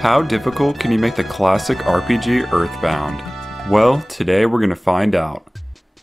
How difficult can you make the classic RPG Earthbound? Well, today we're going to find out.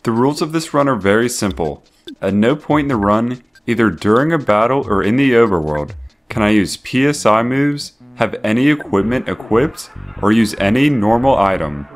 The rules of this run are very simple. At no point in the run, either during a battle or in the overworld, can I use PSI moves, have any equipment equipped, or use any normal item.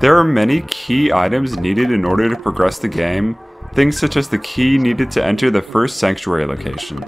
There are many key items needed in order to progress the game, things such as the key needed to enter the first sanctuary location.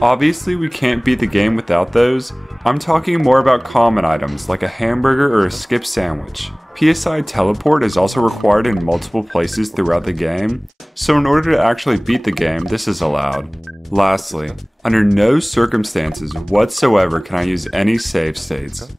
Obviously we can't beat the game without those, I'm talking more about common items like a hamburger or a skip sandwich. PSI teleport is also required in multiple places throughout the game, so in order to actually beat the game, this is allowed. Lastly, under no circumstances whatsoever can I use any save states.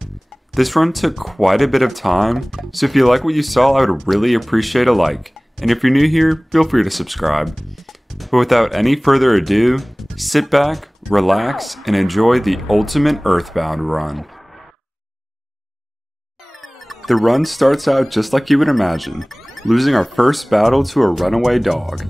This run took quite a bit of time, so if you like what you saw I would really appreciate a like. And if you're new here, feel free to subscribe. But without any further ado, sit back, relax, and enjoy the ultimate Earthbound run. The run starts out just like you would imagine, losing our first battle to a runaway dog.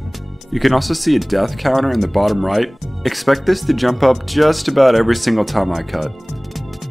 You can also see a death counter in the bottom right. Expect this to jump up just about every single time I cut.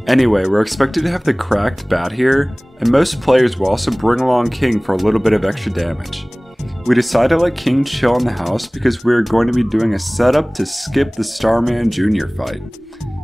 Anyway, we're expected to have the cracked bat here, and most players will also bring along King for a little bit of extra damage. We decided to let King chill in the house because we are going to be doing a setup to skip the Starman Jr. fight.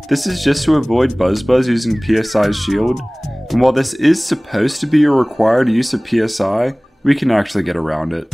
This is just to avoid Buzz Buzz using PSI's shield, and while this is supposed to be a required use of PSI, we can actually get around it.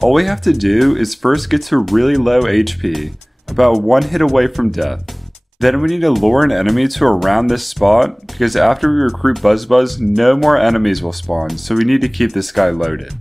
All we have to do is first get to really low HP, about one hit away from death. Then we need to lure an enemy to around this spot, because after we recruit Buzz Buzz, no more enemies will spawn, so we need to keep this guy loaded.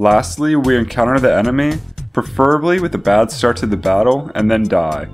Lastly, we encounter the enemy, preferably with a bad start to the battle, and then die.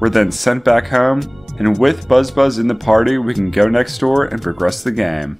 We're then sent back home, and with Buzz Buzz in the party, we can go next door and progress the game.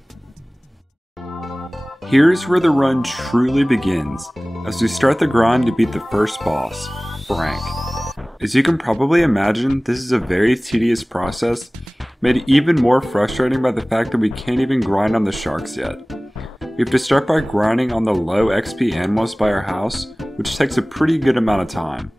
Here's where the run truly begins, as we start the grind to beat the first boss, Frank. As you can probably imagine, this is a very tedious process, made even more frustrating by the fact that we can't even grind on the sharks yet. We have to start by grinding on the low XP animals by our house, which takes a pretty good amount of time.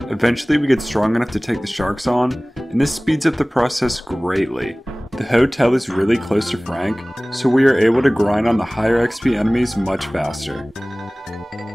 Eventually we get strong enough to take the sharks on, and this speeds up the process greatly. The hotel is really close to Frank, so we are able to grind on the higher XP enemies much faster.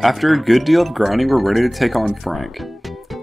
After a good deal of grinding, we're ready to take on Frank.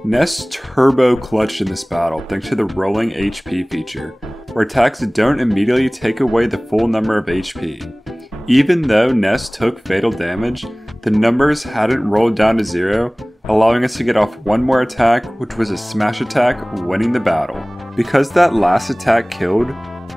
Ness turbo clutched in this battle thanks to the rolling HP feature, where attacks don't immediately take away the full number of HP. Even though Ness took fatal damage, the numbers hadn't rolled down to zero, allowing us to get off one more attack, which was a smash attack, winning the battle. Because that last attack killed,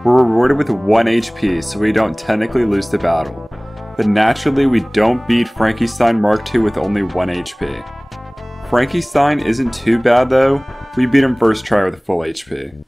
we're rewarded with 1 HP, so we don't technically lose the battle. But naturally, we don't beat Frankenstein Mark II with only 1 HP. Frankenstein isn't too bad though, we beat him first try with full HP.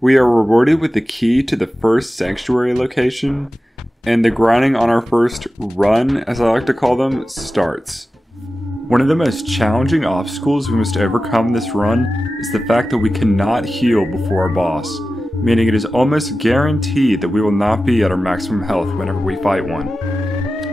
We are rewarded with the key to the first sanctuary location, and the grinding on our first run, as I like to call them, starts. One of the most challenging obstacles we must overcome this run is the fact that we cannot heal before our boss, meaning it is almost guaranteed that we will not be at our maximum health whenever we fight one.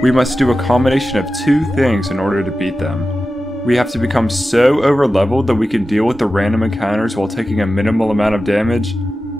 We must do a combination of two things in order to beat them. We have to become so overleveled that we can deal with the random encounters while taking a minimal amount of damage,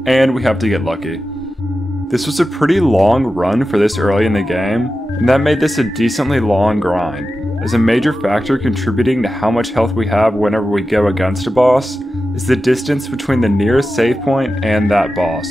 and we have to get lucky. This was a pretty long run for this early in the game, and that made this a decently long grind, as a major factor contributing to how much health we have whenever we go against a boss is the distance between the nearest save point and that boss.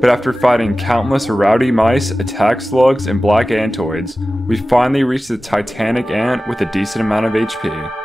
But after fighting countless rowdy mice, attack slugs, and black antoids, we finally reached the titanic ant with a decent amount of HP.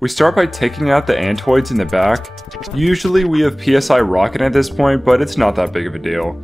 We start by taking out the Antoids in the back. Usually we have PSI Rocket at this point, but it's not that big of a deal.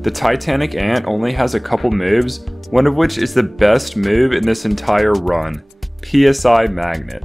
The Titanic Ant only has a couple moves, one of which is the best move in this entire run, PSI Magnet.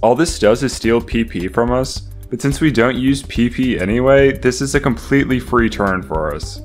All this does is steal PP from us, but since we don't use PP anyway, this is a completely free turn for us.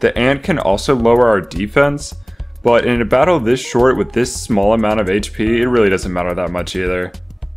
The Ant can also lower our defense, but in a battle this short with this small amount of HP, it really doesn't matter that much either.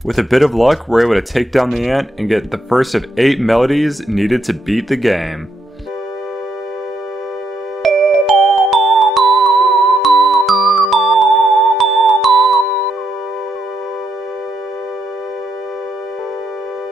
With a bit of luck, we're able to take down the ant and get the first of 8 melodies needed to beat the game.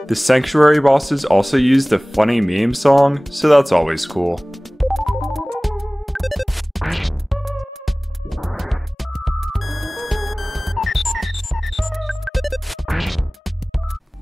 The Sanctuary bosses also use the funny meme song, so that's always cool.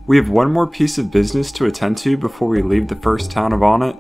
We have one more piece of business to attend to before we leave the first town of Onett,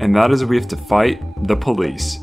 and that is we have to fight the police.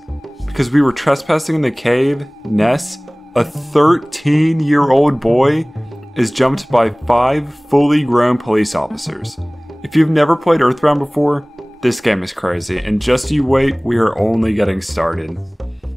Because we were trespassing in the cave, Ness, a 13 year old boy, is jumped by five fully grown police officers. If you've never played Earthbound before, this game is crazy, and just you wait, we are only getting started.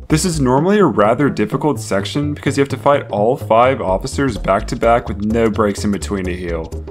This is normally a rather difficult section because you have to fight all five officers back to back with no breaks in between to heal.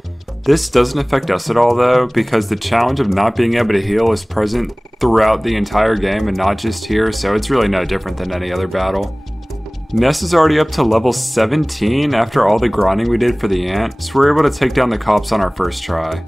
This doesn't affect us at all though, because the challenge of not being able to heal is present throughout the entire game and not just here, so it's really no different than any other battle. Ness is already up to level 17 after all the grinding we did for the ant, so we're able to take down the cops on our first try.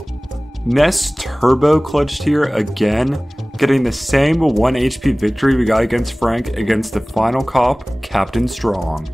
Ness turbo clutched here again, getting the same 1 HP victory we got against Frank against the final cop, Captain Strong.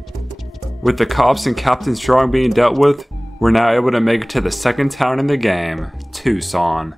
With the cops and Captain Strong being dealt with, we're now able to make it to the second town in the game, Twoson.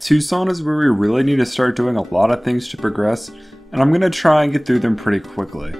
Twoson is where we really need to start doing a lot of things to progress, and I'm going to try and get through them pretty quickly.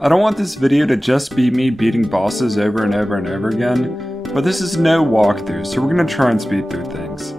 I don't want this video to just be me beating bosses over and over and over again, but this is no walkthrough, so we're going to try and speed through things.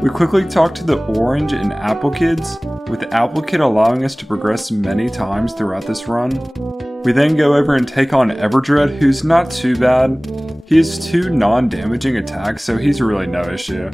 We quickly talk to the Orange and Apple Kids, with Apple Kid allowing us to progress many times throughout this run. We then go over and take on Everdred, who's not too bad, he has two non-damaging attacks, so he's really no issue.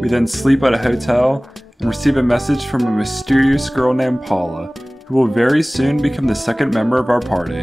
We then sleep at a hotel and receive a message from a mysterious girl named Paula, who will very soon become the second member of our party.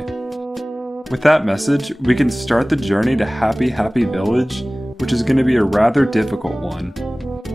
With that message, we can start the journey to Happy Happy Village, which is going to be a rather difficult one.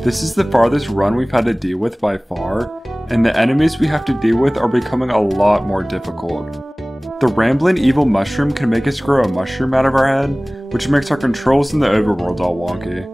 This is the farthest run we've had to deal with by far, and the enemies we have to deal with are becoming a lot more difficult. The rambling evil mushroom can make us grow a mushroom out of our head, which makes our controls in the overworld all wonky.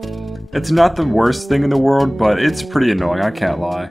It's not the worst thing in the world, but it's pretty annoying, I can't lie.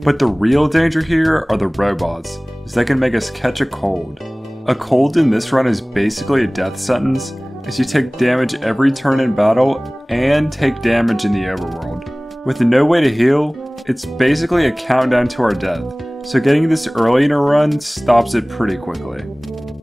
But the real danger here are the robots, as they can make us catch a cold. A cold in this run is basically a death sentence, as you take damage every turn in battle and take damage in the overworld. With no way to heal, it's basically a countdown to our death, so getting this early in a run stops it pretty quickly.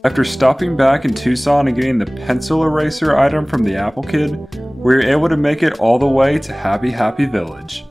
After stopping back in Twoson and getting the pencil eraser item from the Apple Kid, we were able to make it all the way to Happy Happy Village.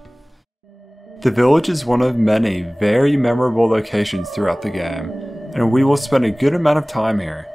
The village is one of many very memorable locations throughout the game, and we will spend a good amount of time here.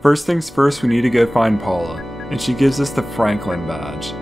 First things first, we need to go find Paula, and she gives us the Franklin badge.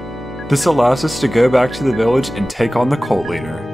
This allows us to go back to the village and take on the cult leader.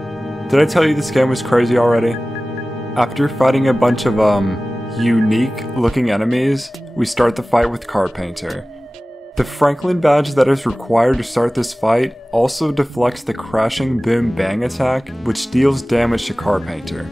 Did I tell you this game was crazy already? After fighting a bunch of, um, unique looking enemies, we start the fight with Carpainter. The Franklin badge that is required to start this fight also deflects the crashing boom bang attack, which deals damage to Carpainter.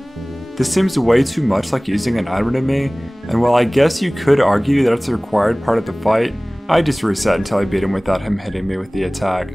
This seems way too much like using an item to me, and while I guess you could argue that it's a required part of the fight, I just reset until I beat him without him hitting me with the attack.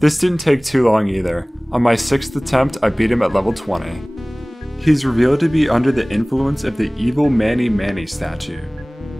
This didn't take too long either. On my 6th attempt, I beat him at level 20. He's revealed to be under the influence of the evil Mani Mani statue.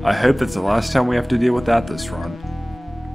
I hope that's the last time we have to deal with that this run.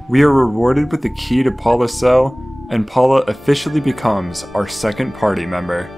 We are rewarded with the key to Paula's cell, and Paula officially becomes our second party member.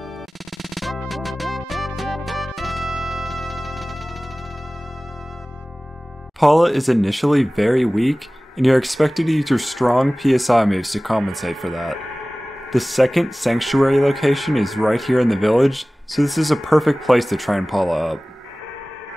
Paula is initially very weak and you're expected to use your strong PSI moves to compensate for that. The second sanctuary location is right here in the village, so this is a perfect place to train Paula up.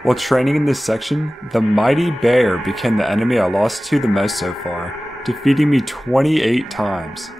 While training in this section, the mighty bear became the enemy I lost to the most so far, defeating me 28 times.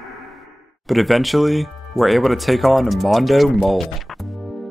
But eventually, we're able to take on Mondo Mole.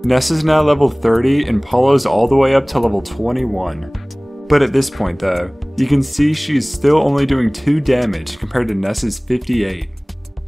Ness is now level 30 and Paula is all the way up to level 21. But at this point though, you can see she's still only doing 2 damage compared to Ness's 58.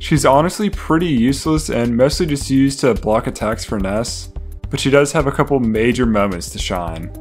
She's honestly pretty useless and mostly just used to block attacks for Ness, but she does have a couple major moments to shine.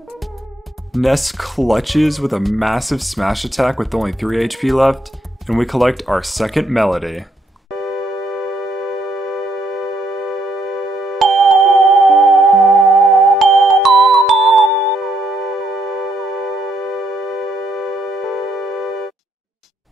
Ness clutches with a massive smash attack with only 3 HP left, and we collect our second melody.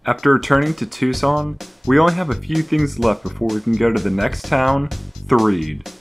After returning to Twoson, we only have a few things left before we can go to the next town, Threed.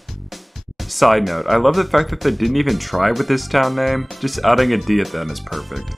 Side note, I love the fact that they didn't even try with this town name, just adding a D at the end is perfect.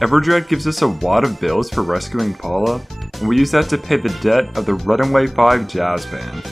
Everdred gives us a wad of bills for rescuing Paula, and we use that to pay the debt of the Runaway 5 Jazz Band.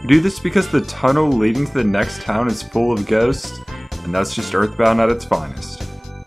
We do this because the tunnel leading to the next town is full of ghosts, and that's just Earthbound at its finest.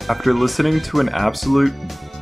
After listening to an absolute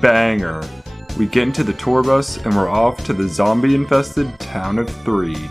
banger, we get into the tour bus and we're off to the zombie infested town of Threed.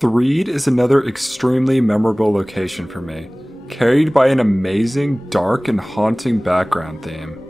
Threed is another extremely memorable location for me, carried by an amazing, dark, and haunting background theme.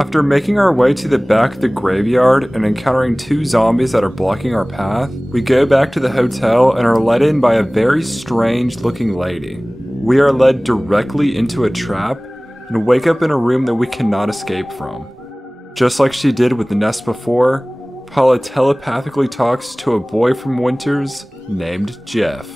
After making our way to the back of the graveyard and encountering two zombies that are blocking our path, we go back to the hotel and are led in by a very strange looking lady. We are led directly into a trap and wake up in a room that we cannot escape from. Just like she did with the nest before, Paula telepathically talks to a boy from Winters named Jeff.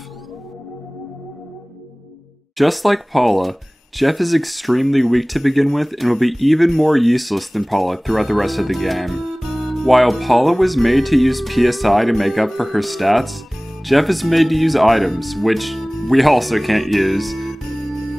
Just like Paula, Jeff is extremely weak to begin with and will be even more useless than Paula throughout the rest of the game. While Paula was made to use PSI to make up for her stats, Jeff is made to use items, which we also can't use.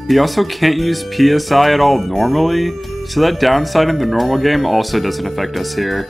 He also can't use PSI at all normally, so that downside in the normal game also doesn't affect us here.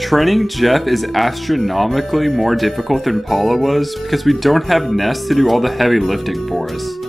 Training Jeff is astronomically more difficult than Paula was because we don't have Ness to do all the heavy lifting for us.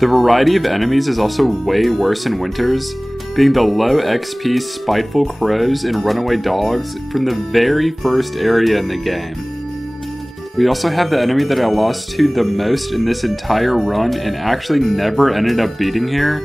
The variety of enemies is also way worse in Winters, being the low XP spiteful crows and runaway dogs from the very first area in the game. We also have the enemy that I lost to the most in this entire run and actually never ended up beating here,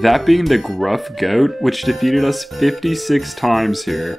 that being the Gruff Goat, which defeated us 56 times here.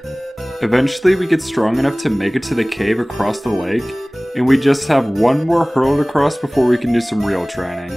Eventually we get strong enough to make it to the cave across the lake, and we just have one more hurdle to cross before we can do some real training.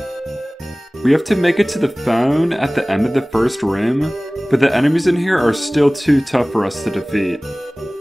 We have to make it to the phone at the end of the first room, but the enemies in here are still too tough for us to defeat.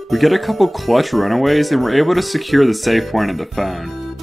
We get a couple clutch runaways and we're able to secure the save point at the phone.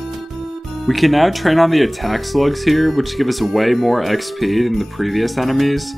We can now train on the attack slugs here, which give us way more XP than the previous enemies,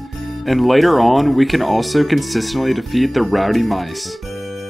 and later on we can also consistently defeat the rowdy mice.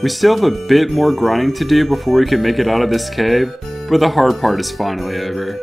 We still have a bit more grinding to do before we can make it out of this cave, but the hard part is finally over.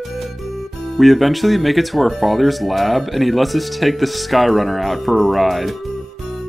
We eventually make it to our father's lab and he lets us take the Skyrunner out for a ride.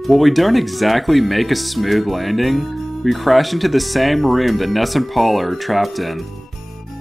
While we don't exactly make a smooth landing, we crash into the same room that Ness and Paula are trapped in.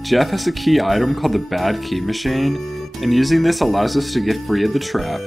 Jeff has a key item called the Bad Key Machine, and using this allows us to get free of the trap.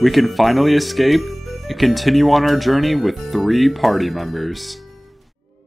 We can finally escape and continue on our journey with three party members.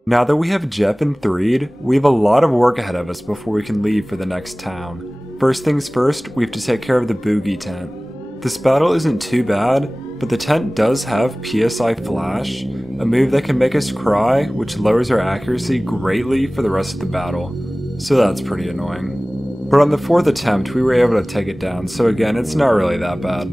Now that we have Jeff and Threed, we have a lot of work ahead of us before we can leave for the next town. First things first, we have to take care of the Boogey Tent. This battle isn't too bad, but the tent does have PSI Flash, a move that can make us cry, which lowers our accuracy greatly for the rest of the battle, so that's pretty annoying. But on the fourth attempt, we were able to take it down, so again, it's not really that bad.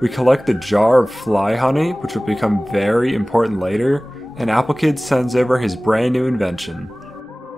We collect the jar of fly honey, which will become very important later, and Applekid sends over his brand new invention.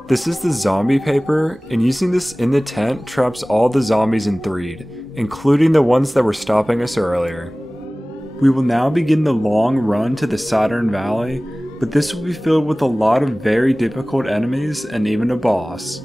This is the zombie paper, and using this in the tent traps all the zombies in Threed, including the ones that were stopping us earlier. We will now begin the long run to the Saturn Valley, but this will be filled with a lot of very difficult enemies and even a boss.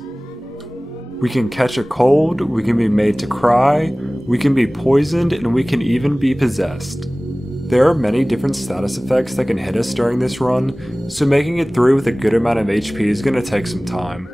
We can catch a cold, we can be made to cry, we can be poisoned, and we can even be possessed. There are many different status effects that can hit us during this run, so making it through with a good amount of HP is going to take some time.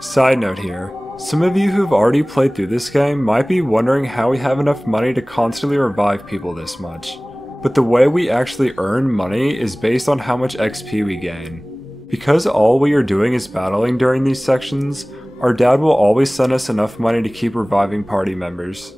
Side note here, some of you who've already played through this game might be wondering how we have enough money to constantly revive people this much. But the way we actually earn money is based on how much XP we gain. Because all we are doing is battling during these sections, our dad will always send us enough money to keep reviving party members.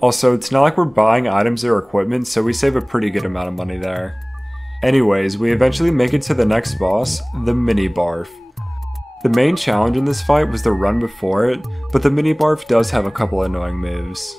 Also, it's not like we're buying items or equipment, so we save a pretty good amount of money there. Anyways, we eventually make it to the next boss, the Mini Barf. The main challenge in this fight was the run before it, but the Mini Barf does have a couple annoying moves.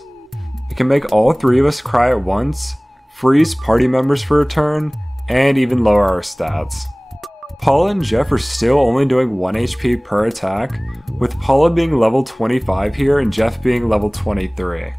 It can make all three of us cry at once, freeze party members for a turn, and even lower our stats. Paula and Jeff are still only doing 1 HP per attack, with Paula being level 25 here and Jeff being level 23.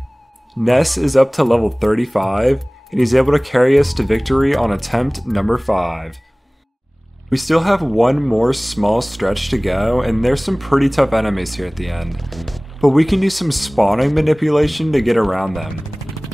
Ness is up to level 35, and he's able to carry us to victory on attempt number 5. We still have one more small stretch to go, and there's some pretty tough enemies here at the end. But we can do some spawning manipulation to get around them.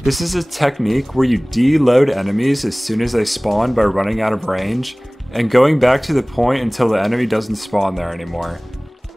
This is a technique where you deload enemies as soon as they spawn by running out of range, and going back to the point until the enemy doesn't spawn there anymore.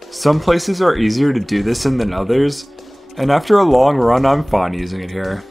Some places are easier to do this in than others, and after a long run I'm fine using it here.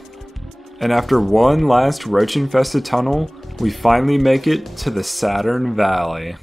And after one last roach infested tunnel, we finally make it to the Saturn Valley.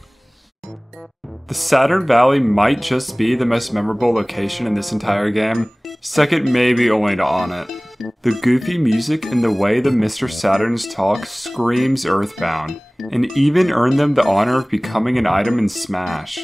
The Saturn Valley might just be the most memorable location in this entire game, second maybe only to Onett. The goofy music and the way the Mr. Saturns talk screams Earthbound, and even earned them the honor of becoming an item in Smash.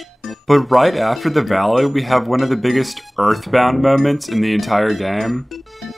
But right after the valley, we have one of the biggest Earthbound moments in the entire game.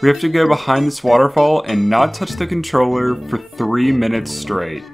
We have to go behind this waterfall and not touch the controller for three minutes straight.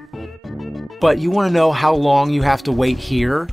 But you want to know how long you have to wait here?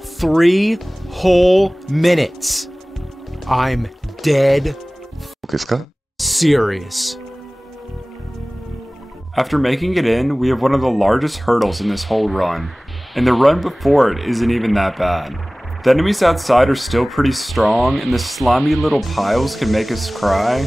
Three whole minutes. I'm dead serious. After making it in, we have one of the largest hurdles in this whole run, and the run before it isn't even that bad. The enemies outside are still pretty strong, and the slimy little piles can make us cry,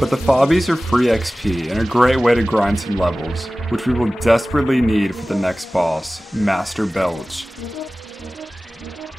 but the fobbies are free XP and a great way to grind some levels, which we will desperately need for the next boss, Master Belch.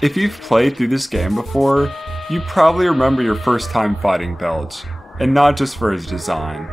If you've played through this game before, you probably remember your first time fighting Belch, and not just for his design.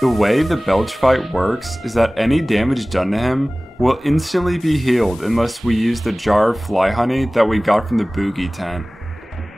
The way the Belch fight works is that any damage done to him will instantly be healed unless we use the jar of fly honey that we got from the Boogey Tent.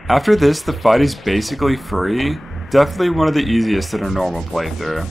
After this, the fight is basically free, definitely one of the easiest in a normal playthrough.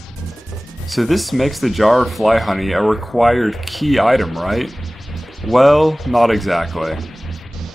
So this makes the jar of fly honey a required key item, right? Well, not exactly.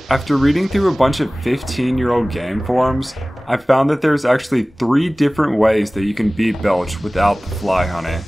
After reading through a bunch of 15 year old game forums, I found that there's actually three different ways that you can beat Belch without the fly honey.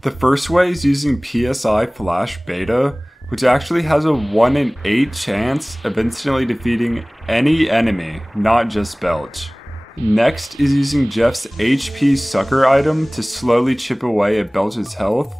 The first way is using PSI Flash Beta, which actually has a 1 in 8 chance of instantly defeating any enemy, not just Belch. Next is using Jeff's HP Sucker item to slowly chip away at Belch's health,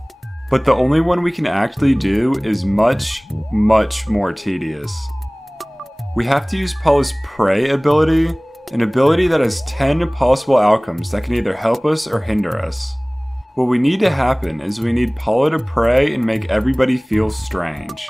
but the only one we can actually do is much, much more tedious. We have to use Paula's Pray ability, an ability that has 10 possible outcomes that can either help us or hinder us. What we need to happen is we need Paula to pray and make everybody feel strange.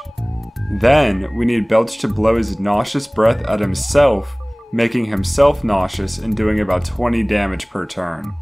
Then, we need Belch to blow his nauseous breath at himself, making himself nauseous and doing about 20 damage per turn.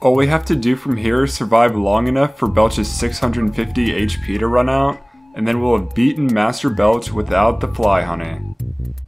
All we have to do from here is survive long enough for Belch's 650 HP to run out, and then we'll have beaten Master Belch without the fly honey.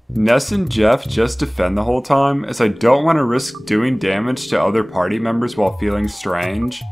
Ness and Jeff just defend the whole time, as I don't want to risk doing damage to other party members while feeling strange,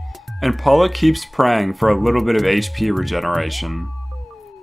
and Paula keeps praying for a little bit of HP regeneration.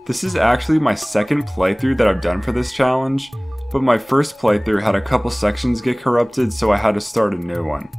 This is actually my second playthrough that I've done for this challenge, but my first playthrough had a couple sections get corrupted so I had to start a new one.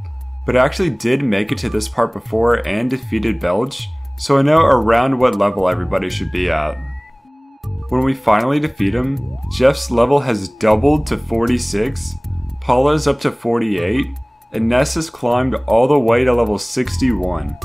But I actually did make it to this part before and defeated Belch, so I know around what level everybody should be at. When we finally defeat him, Jeff's level has doubled to 46, Paula's up to 48, and Ness has climbed all the way to level 61.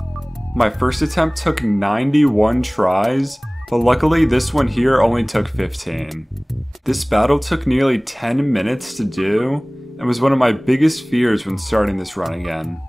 My first attempt took 91 tries, but luckily this one here only took 15. This battle took nearly 10 minutes to do, and was one of my biggest fears when starting this run again.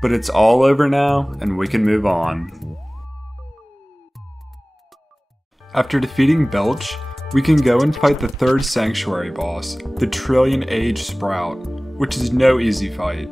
But it's all over now, and we can move on. After defeating Belch, we can go and fight the third Sanctuary boss, the Trillionage Sprout, which is no easy fight.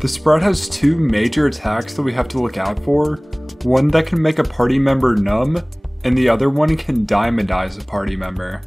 The Sprout has two major attacks that we have to look out for, one that can make a party member numb, and the other one can diamondize a party member.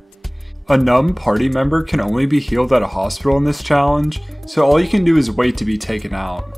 A numb party member can only be healed at a hospital in this challenge, so all you can do is wait to be taken out.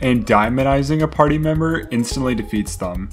And diamondizing a party member instantly defeats them,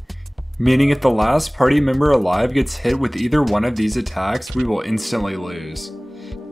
meaning if the last party member alive gets hit with either one of these attacks, we will instantly lose.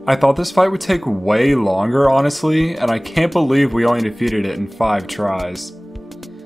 I thought this fight would take way longer, honestly, and I can't believe we only defeated it in 5 tries.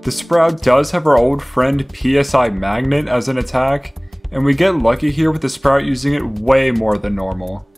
The Sprout does have our old friend PSI Magnet as an attack, and we get lucky here with the Sprout using it way more than normal.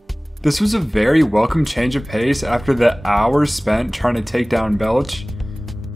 This was a very welcome change of pace after the hours spent trying to take down Belch,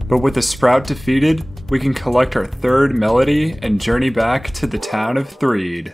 but with the Sprout defeated, we can collect our third melody and journey back to the town of Threed.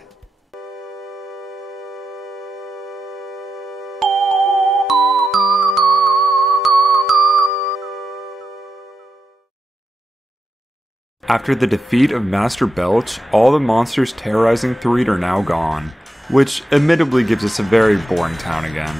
After the defeat of Master Belch, all the monsters terrorizing Threed are now gone, which admittedly gives us a very boring town again.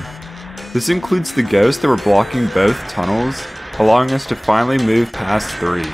This includes the ghosts that were blocking both tunnels, allowing us to finally move past Threed.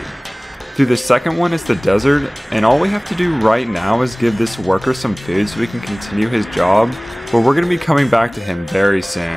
Through the second one is the desert, and all we have to do right now is give this worker some food so we can continue his job, but we're going to be coming back to him very soon.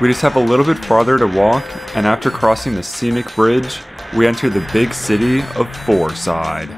We just have a little bit farther to walk, and after crossing the scenic bridge, we enter the big city of Fourside.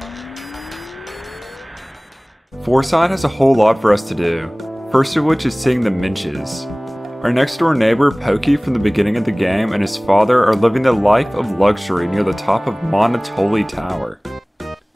Fourside has a whole lot for us to do, first of which is seeing the Minches. Our next door neighbor, Pokey, from the beginning of the game, and his father are living the life of luxury near the top of Monotoli Tower.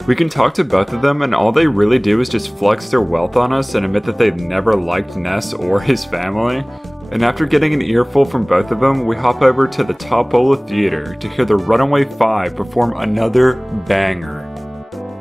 We can talk to both of them, and all they really do is just flex their wealth on us and admit that they've never liked Ness or his family, and after getting an earful from both of them, we hop over to the Topola Theater to hear the Runaway Five perform another banger.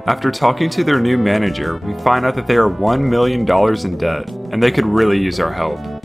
After talking to their new manager, we find out that they are $1 million in debt, and they could really use our help.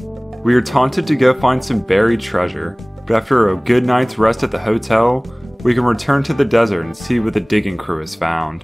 We are taunted to go find some buried treasure, but after a good night's rest at the hotel, we can return to the desert and see what the digging crew has found.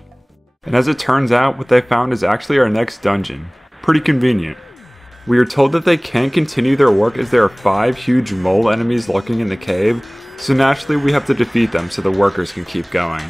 And as it turns out, what they found is actually our next dungeon. Pretty convenient. We are told that they can't continue their work as there are five huge mole enemies lurking in the cave, so naturally we have to defeat them so the workers can keep going.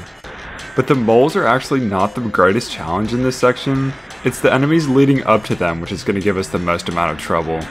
But the moles are actually not the greatest challenge in this section, it's the enemies leading up to them which is going to give us the most amount of trouble.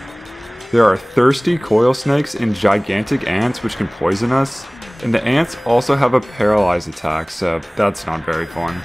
There are thirsty coil snakes and gigantic ants which can poison us, and the ants also have a paralyzed attack, so that's not very fun.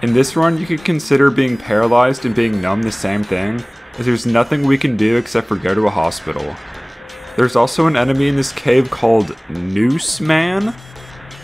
In this run, you could consider being paralyzed and being numb the same thing, as there's nothing we can do except for go to a hospital. There's also an enemy in this cave called Noose Man.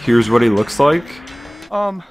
Here's what he looks like. Um,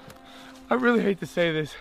I really hate to say this.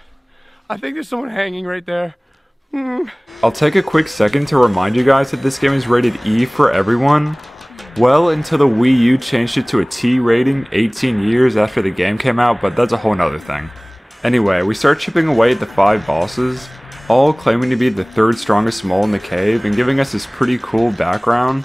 I think there's someone hanging right there. Mm. I'll take a quick second to remind you guys that this game is rated E for everyone. Well until the Wii U changed it to a T rating 18 years after the game came out, but that's a whole nother thing. Anyway, we start chipping away at the five bosses, all claiming to be the third strongest mole in the cave and giving us this pretty cool background.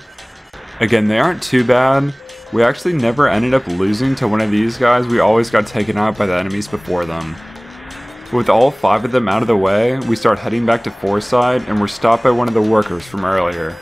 Again, they aren't too bad. We actually never ended up losing to one of these guys, we always got taken out by the enemies before them. With all five of them out of the way, we start heading back to Fourside and we're stopped by one of the workers from earlier.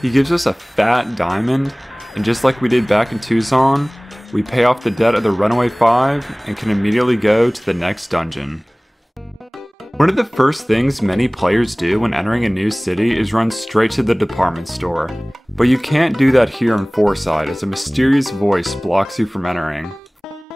He gives us a fat diamond, and just like we did back in Twoson, we pay off the debt of the Runaway 5 and can immediately go to the next dungeon. One of the first things many players do when entering a new city is run straight to the department store, but you can't do that here in Fourside as a mysterious voice blocks you from entering.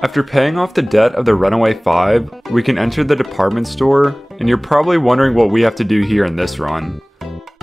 After paying off the debt of the Runaway 5, we can enter the department store, and you're probably wondering what we have to do here in this run.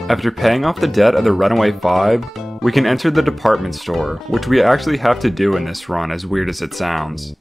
After paying off the debt of the Runaway 5, we can enter the department store, which we actually have to do in this run as weird as it sounds.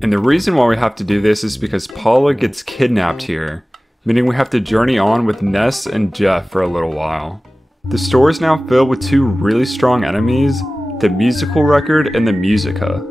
And the reason why we have to do this is because Paula gets kidnapped here, meaning we have to journey on with Ness and Jeff for a little while. The store is now filled with two really strong enemies, the musical record and the musica.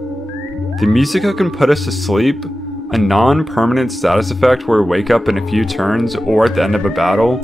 The musica can put us to sleep, a non-permanent status effect where we wake up in a few turns or at the end of a battle,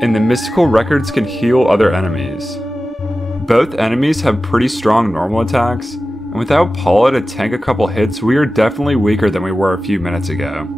and the mystical records can heal other enemies. Both enemies have pretty strong normal attacks, and without Paula to tank a couple hits, we are definitely weaker than we were a few minutes ago.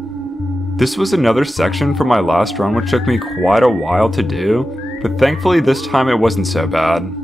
This was another section from my last run which took me quite a while to do, but thankfully this time it wasn't so bad.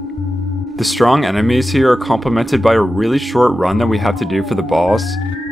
The strong enemies here are complemented by a really short run that we have to do for the boss,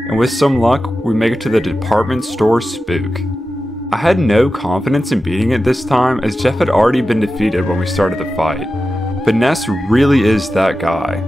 and with some luck, we make it to the department store spook. I had no confidence in beating it this time as Jeff had already been defeated when we started the fight, but Ness really is that guy.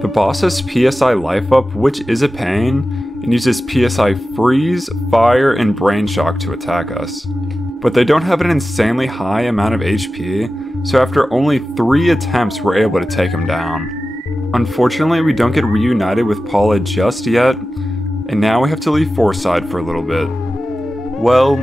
The boss has PSI life up, which is a pain, and uses PSI Freeze, Fire, and Brain Shock to attack us. But they don't have an insanely high amount of HP, so after only 3 attempts we're able to take him down. Unfortunately, we don't get reunited with Paula just yet, and now we have to leave Fourside for a little bit. Well,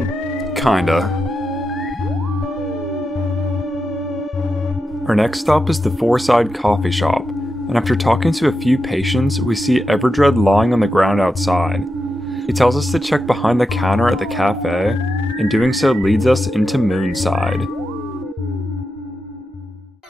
Kinda. Our next stop is the Fourside Coffee Shop, and after talking to a few patients, we see Everdred lying on the ground outside. He tells us to check behind the counter at the cafe, and doing so leads us into Moonside.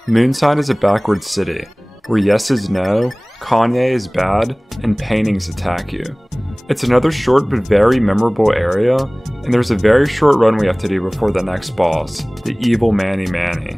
Moonside is a backward city, where yes is no, Kanye is bad, and paintings attack you. It's another short but very memorable area, and there's a very short run we have to do before the next boss, the evil Mani Mani.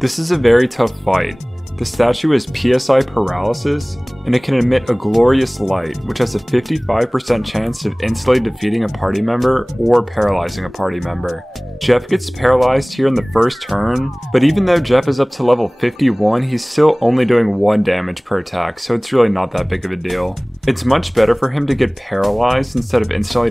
This is a very tough fight. The statue is PSI paralysis, and it can emit a glorious light, which has a 55% chance of instantly defeating a party member or paralyzing a party member. Jeff gets paralyzed here in the first turn, but even though Jeff is up to level 51, he's still only doing 1 damage per attack, so it's really not that big of a deal. It's much better for him to get paralyzed instead of instantly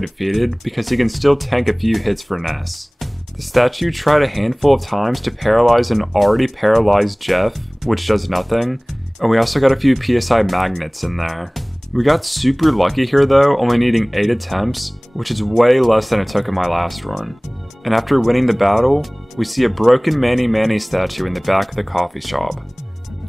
defeated, because he can still tank a few hits for Ness. The statue tried a handful of times to paralyze an already paralyzed Jeff, which does nothing, and we also got a few PSI magnets in there. We got super lucky here though, only needing 8 attempts, which is way less than it took in my last run and after winning the battle, we see a broken Mani Mani statue in the back of the coffee shop.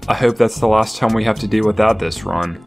I hope that's the last time we have to deal with that this run.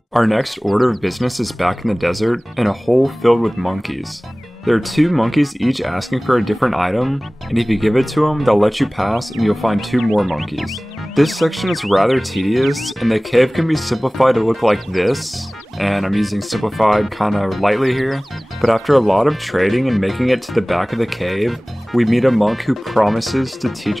Our next order of business is back in the desert, in a hole filled with monkeys. There are two monkeys each asking for a different item, and if you give it to them, they'll let you pass and you'll find two more monkeys. This section is rather tedious, and the cave can be simplified to look like this, and I'm using simplified kind of lightly here. But after a lot of trading and making it to the back of the cave, we meet a monk who promises to teach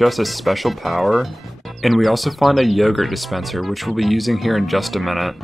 us a special power, and we also find a yogurt dispenser which we'll be using here in just a minute.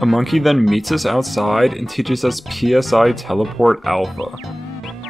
A monkey then meets us outside and teaches us PSI Teleport Alpha,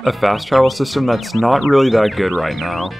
a fast travel system that's not really that good right now.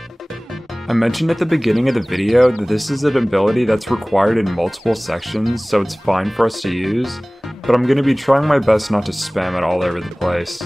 I mentioned at the beginning of the video that this is an ability that's required in multiple sections, so it's fine for us to use, but I'm going to be trying my best not to spam it all over the place.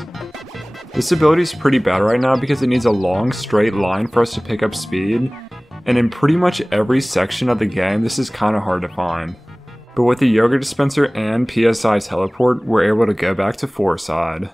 This ability is pretty bad right now because it needs a long straight line for us to pick up speed, and in pretty much every section of the game this is kinda hard to find. But with the Yogurt Dispenser and PSI Teleport, we're able to go back to Fourside.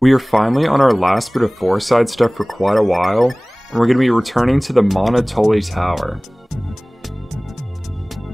We are finally on our last bit of Fourside stuff for quite a while, and we're going to be returning to the Monotoli Tower.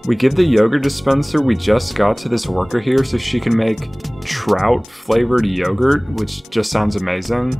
We give the yogurt dispenser we just got to this worker here so she can make trout flavored yogurt, which just sounds amazing,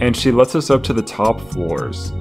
and she lets us up to the top floors.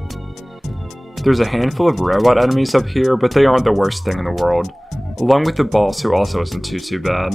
There's a handful of robot enemies up here, but they aren't the worst thing in the world, along with the boss who also isn't too too bad.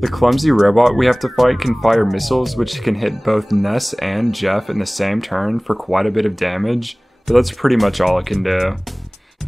The clumsy robot we have to fight can fire missiles which can hit both Ness and Jeff in the same turn for quite a bit of damage, but that's pretty much all it can do.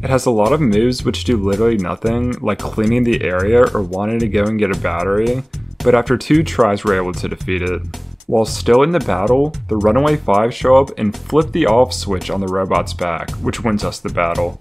It has a lot of moves which do literally nothing, like cleaning the area or wanting to go and get a battery, but after two tries we're able to defeat it. While still in the battle, the Runaway 5 show up and flip the off switch on the robot's back, which wins us the battle.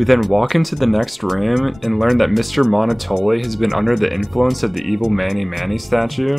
We then walk into the next room and learn that Mr. Monotoli has been under the influence of the evil Mani Mani statue,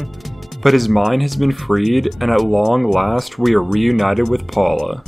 but his mind has been freed and at long last we are reunited with Paula.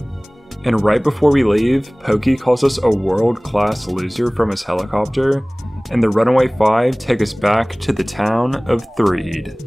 And right before we leave, Pokey calls us a world-class loser from his helicopter, and the Runaway 5 take us back to the town of Threed.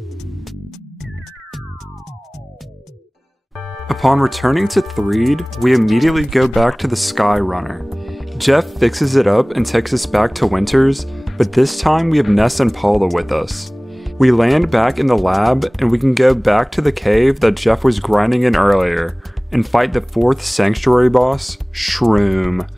Upon returning to Threed, we immediately go back to the Sky Runner, Jeff fixes it up and takes us back to Winters, but this time we have Ness and Paula with us. We land back in the lab and we can go back to the cave that Jeff was grinding in earlier and fight the fourth sanctuary boss, Shroom.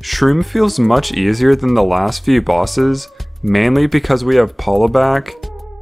Shroom feels much easier than the last few bosses, mainly because we have Paula back.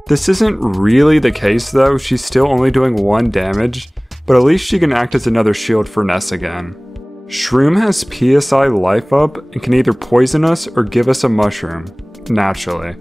This isn't really the case though, she's still only doing one damage, but at least she can act as another shield for Ness again. Shroom has PSI life up and can either poison us or give us a mushroom, naturally.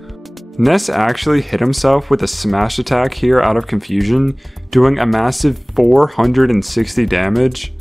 Ness actually hit himself with a smash attack here out of confusion, doing a massive 460 damage.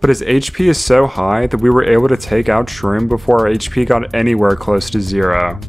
But his HP is so high that we were able to take out Shroom before our HP got anywhere close to zero.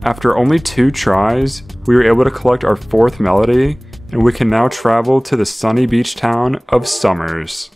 After only two tries, we were able to collect our fourth melody, and we can now travel to the sunny beach town of Summers.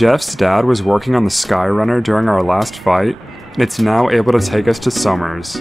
Jeff's dad was working on the Skyrunner during our last fight, and it's now able to take us to Summers.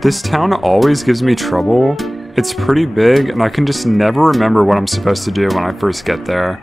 This town always gives me trouble. It's pretty big, and I can just never remember what I'm supposed to do when I first get there.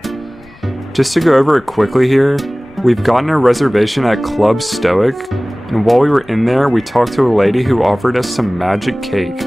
Just to go over it quickly here, we've gotten a reservation at Club Stoic, and while we were in there, we talked to a lady who offered us some magic cake.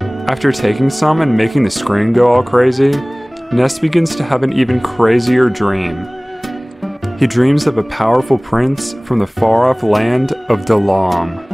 After taking some and making the screen go all crazy, Ness begins to have an even crazier dream. He dreams of a powerful prince from the far off land of Dalaam.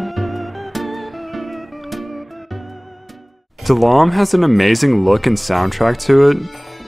Dalaam has an amazing look and soundtrack to it,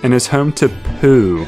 and is home to Poo,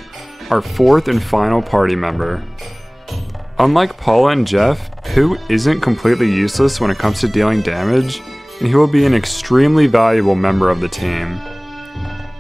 our fourth and final party member. Unlike Paula and Jeff, Poo isn't completely useless when it comes to dealing damage, and he will be an extremely valuable member of the team.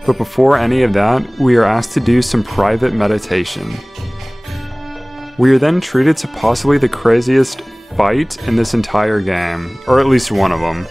But before any of that, we are asked to do some private meditation. We are then treated to possibly the craziest fight in this entire game, or at least one of them.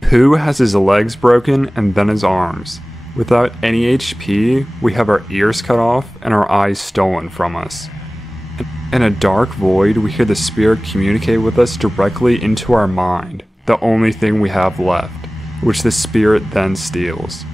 Poo has his legs broken and then his arms. Without any HP, we have our ears cut off and our eyes stolen from us. In a dark void, we hear the spirit communicate with us directly into our mind the only thing we have left, which the Spirit then steals.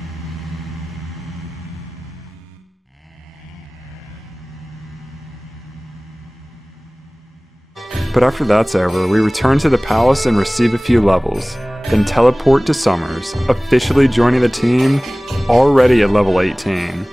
But after that's over, we return to the palace and receive a few levels, then teleport to Summers, officially joining the team, already at level 18.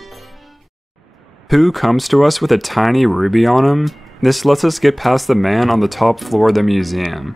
Poo comes to us with a tiny ruby on him. This lets us get past the man on the top floor of the museum.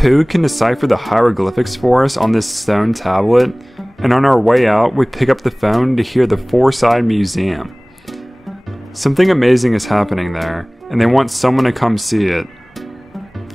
Poo can decipher the hieroglyphics for us on this stone tablet, and on our way out, we pick up the phone to hear the Fourside Museum. Something amazing is happening there, and they want someone to come see it.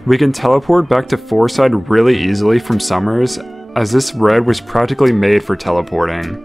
We can teleport back to Fourside really easily from Summers, as this road was practically made for teleporting.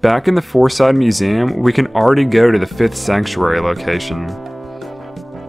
Back in the Fourside Museum, we can already go to the 5th Sanctuary location.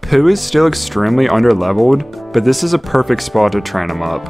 Poo is still extremely underleveled, but this is a perfect spot to train him up.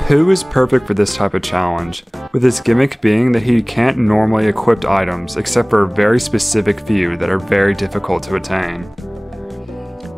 Poo is perfect for this type of challenge, with his gimmick being that he can't normally equip items except for a very specific few that are very difficult to attain.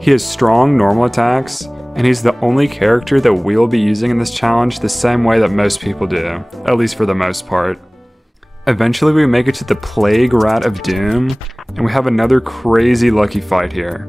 He has strong normal attacks, and he's the only character that we'll be using in this challenge the same way that most people do, at least for the most part. Eventually we make it to the Plague Rat of Doom, and we have another crazy lucky fight here.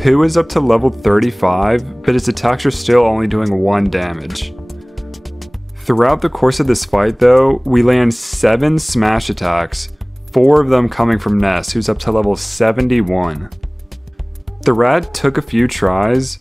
Poo is up to level 35, but his attacks are still only doing 1 damage. Throughout the course of this fight though, we land 7 smash attacks, 4 of them coming from Ness, who's up to level 71. The rat took a few tries,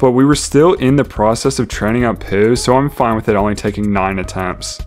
but we were still in the process of training up Poo, so I'm fine with it only taking 9 attempts.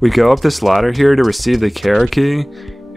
We go up this ladder here to receive the Carrot Key,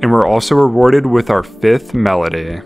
and we're also rewarded with our 5th melody.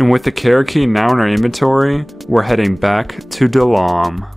And with the Carrot Key now in our inventory, we're heading back to Dalaam.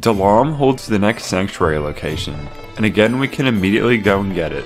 Dalaam holds the next sanctuary location, and again we can immediately go and get it.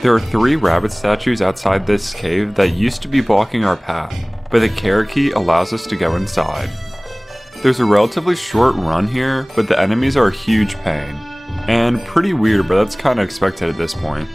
There are three rabbit statues outside this cave that used to be blocking our path, but the Carrot Key allows us to go inside. There's a relatively short run here, but the enemies are a huge pain. And pretty weird, but that's kinda expected at this point.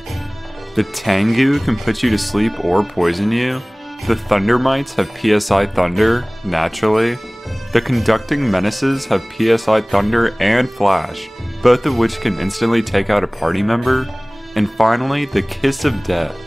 The Tengu can put you to sleep or poison you. The Thundermites have PSI Thunder, naturally. The Conducting Menaces have PSI Thunder and Flash, both of which can instantly take out a party member. And finally, the Kiss of Death,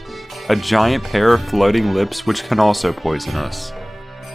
a giant pair of floating lips which can also poison us.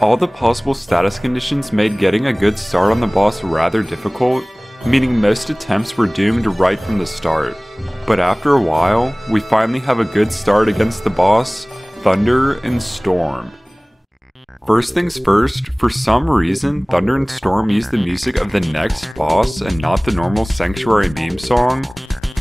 All the possible status conditions made getting a good start on the boss rather difficult, meaning most attempts were doomed right from the start. But after a while, we finally have a good start against the boss, Thunder and Storm. First things first, for some reason, Thunder and Storm use the music of the next boss and not the normal Sanctuary meme song.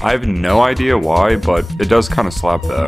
I have no idea why, but it does kinda slap though.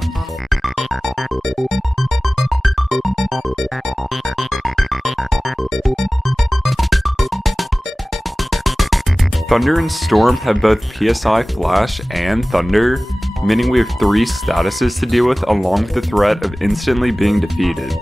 Thunder and Storm have both PSI Flash and Thunder, meaning we have three statuses to deal with along with the threat of instantly being defeated.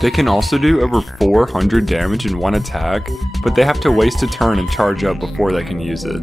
They can also do over 400 damage in one attack, but they have to waste a turn and charge up before they can use it.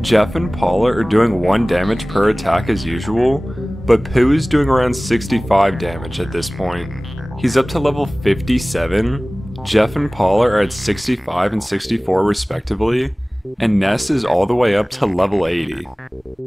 Jeff and Paula are doing 1 damage per attack as usual, but Poo is doing around 65 damage at this point. He's up to level 57, Jeff and Paula are at 65 and 64 respectively, and Ness is all the way up to level 80.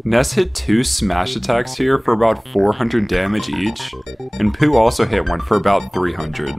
Ness hit two smash attacks here for about 400 damage each, and Poo also hit one for about 300.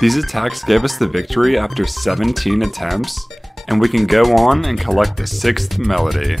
These attacks gave us the victory after 17 attempts, and we can go on and collect the sixth melody.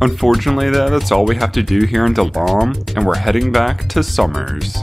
Unfortunately though, that's all we have to do here in Dalaam, and we're heading back to Summers.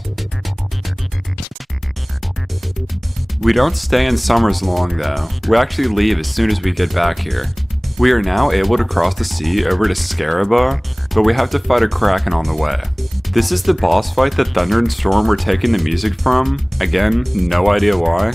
We don't stay in Summers long though, we actually leave as soon as we get back here. We are now able to cross the sea over to Scaraba, but we have to fight a Kraken on the way. This is the boss fight that Thunder and Storm were taking the music from, again, no idea why.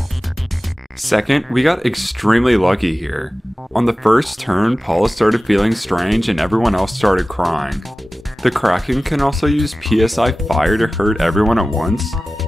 Second, we got extremely lucky here. On the first turn, Paula started feeling strange and everyone else started crying. The Kraken can also use PSI Fire to hurt everyone at once,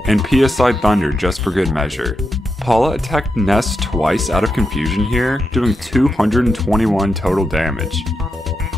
and PSI Thunder just for good measure. Paula attacked Ness twice out of confusion here, doing 221 total damage.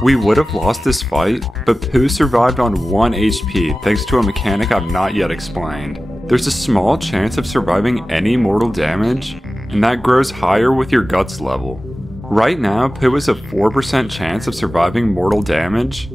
We would have lost this fight, but Poo survived on 1 HP thanks to a mechanic I've not yet explained. There's a small chance of surviving any mortal damage, and that grows higher with your guts level. Right now, Poo has a 4% chance of surviving mortal damage,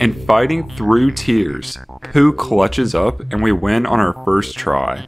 and fighting through tears, Poo clutches up and we win on our first try.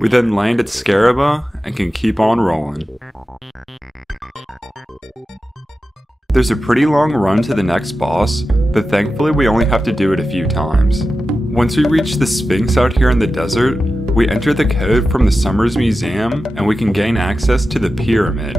We then land at Scaraba and can keep on rolling. There's a pretty long run to the next boss, but thankfully we only have to do it a few times. Once we reach the Sphinx out here in the desert, we enter the code from the Summers Museum and we can gain access to the pyramid.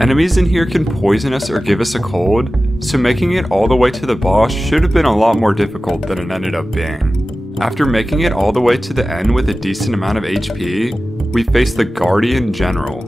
Enemies in here can poison us or give us a cold, so making it all the way to the boss should have been a lot more difficult than it ended up being. After making it all the way to the end with a decent amount of HP, we face the Guardian General.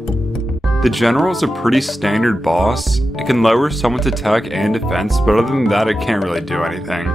The General is a pretty standard boss, it can lower someone's attack and defense, but other than that it can't really do anything.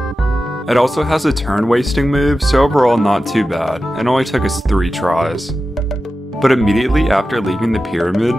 It also has a turn wasting move, so overall not too bad, and only took us 3 tries. But immediately after leaving the pyramid,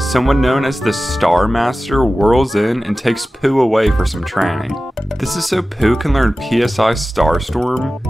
someone known as the Star Master whirls in and takes Poo away for some training. This is so Poo can learn PSI Starstorm,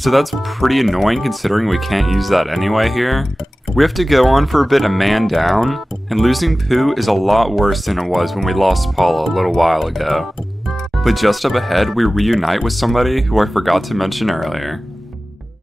so that's pretty annoying considering we can't use that anyway here. We have to go on for a bit a man down, and losing Poo is a lot worse than it was when we lost Paula a little while ago. But just up ahead, we reunite with somebody who I forgot to mention earlier.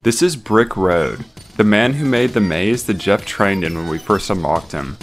This is Brick Road, the man who made the maze that Jeff trained in when we first unlocked him.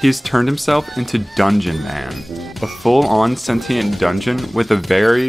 He's turned himself into Dungeon Man, a full on sentient dungeon with a very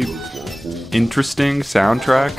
interesting soundtrack.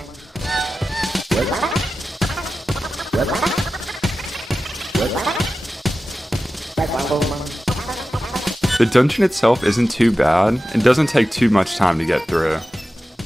The dungeon itself isn't too bad and doesn't take too much time to get through.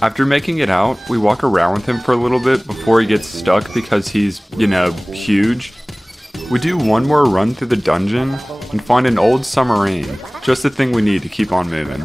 After making it out, we walk around with him for a little bit before he gets stuck because he's, you know, huge. We do one more run through the dungeon and find an old submarine, just the thing we need to keep on moving.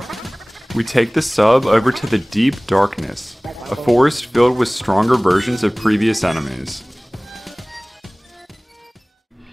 We take the sub over to the Deep Darkness, a forest filled with stronger versions of previous enemies.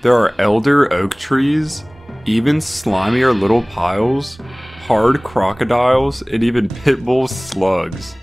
There are elder oak trees, even slimier little piles, hard crocodiles, and even pit bull slugs.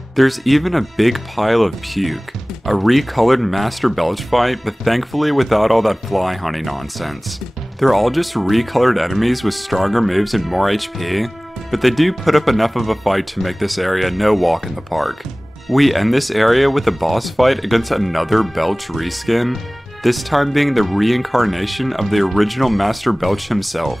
There's even a big pile of puke, a recolored Master Belch fight, but thankfully without all that fly honey nonsense. They're all just recolored enemies with stronger moves and more HP, but they do put up enough of a fight to make this area no walk in the park. We end this area with a boss fight against another Belch reskin, this time being the reincarnation of the original Master Belch himself,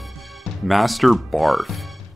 Master Barf.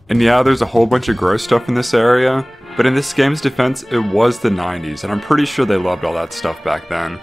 And yeah, there's a whole bunch of gross stuff in this area, but in this game's defense, it was the 90s, and I'm pretty sure they loved all that stuff back then.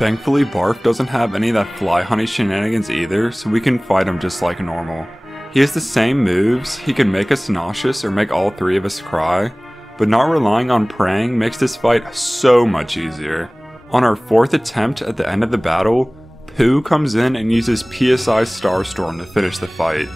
Thankfully, Barf doesn't have any of that fly honey shenanigans either, so we can fight him just like normal. He has the same moves, he can make us nauseous or make all three of us cry, but not relying on praying makes this fight so much easier. On our fourth attempt at the end of the battle, Poo comes in and uses PSI Starstorm to finish the fight.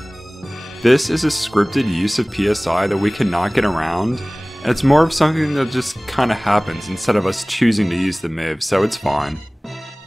This is a scripted use of PSI that we cannot get around, and it's more of something that just kinda happens instead of us choosing to use the move, so it's fine.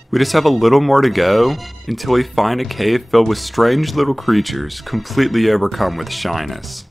We just have a little more to go until we find a cave filled with strange little creatures completely overcome with shyness.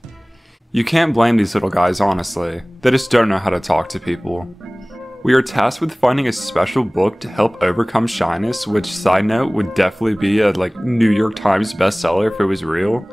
You can't blame these little guys, honestly. They just don't know how to talk to people. We are tasked with finding a special book to help overcome shyness, which, side note, would definitely be a like New York Times bestseller if it was real.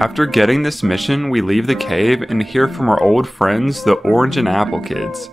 After getting this mission, we leave the cave and hear from our old friends, the Orange and Apple Kids.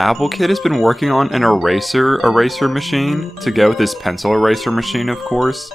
Apple Kid has been working on an eraser eraser machine to go with his pencil eraser machine, of course,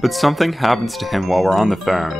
but something happens to him while we're on the phone.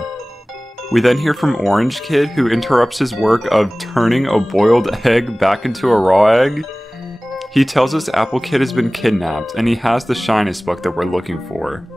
We then hear from Orange Kid, who interrupts his work of turning a boiled egg back into a raw egg. He tells us Apple Kid has been kidnapped and he has the shyness book that we're looking for.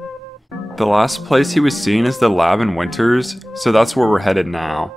The last place he was seen is the lab in Winters, so that's where we're headed now.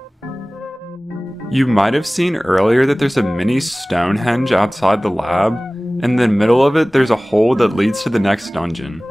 You might have seen earlier that there's a mini Stonehenge outside the lab, and in the middle of it there's a hole that leads to the next dungeon.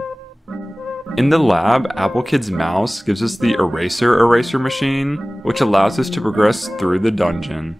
In the lab, Apple Kid's mouse gives us the eraser eraser machine, which allows us to progress through the dungeon.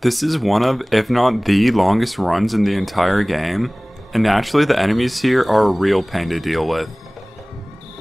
This is one of, if not the longest runs in the entire game, and naturally the enemies here are a real pain to deal with.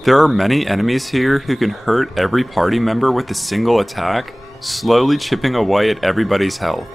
There are many enemies here who can hurt every party member with a single attack, slowly chipping away at everybody's health,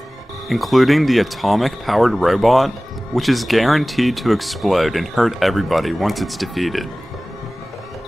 including the atomic powered robot, which is guaranteed to explode and hurt everybody once it's defeated.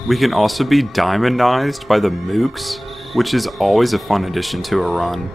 We can also be diamondized by the mooks, which is always a fun addition to a run.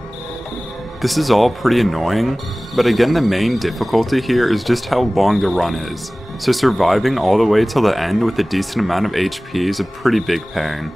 This is all pretty annoying, but again the main difficulty here is just how long the run is, so surviving all the way till the end with a decent amount of HP is a pretty big pain.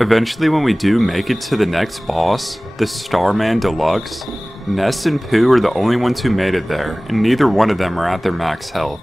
Eventually when we do make it to the next boss, the Starman Deluxe, Ness and Poo are the only ones who made it there, and neither one of them are at their max health.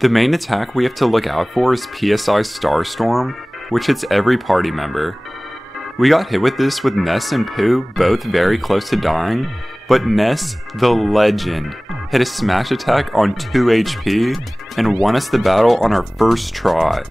The main attack we have to look out for is PSI Starstorm, which hits every party member. We got hit with this with Ness and Poo both very close to dying, but Ness, the legend, hit a smash attack on 2 HP and won us the battle on our first try.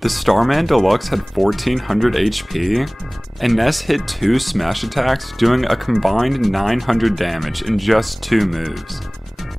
The Starman Deluxe had 1400 HP, and Ness hit two smash attacks, doing a combined 900 damage in just two moves.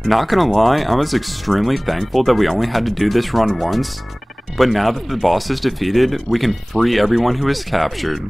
Not gonna lie, I was extremely thankful that we only had to do this run once, but now that the boss is defeated, we can free everyone who is captured.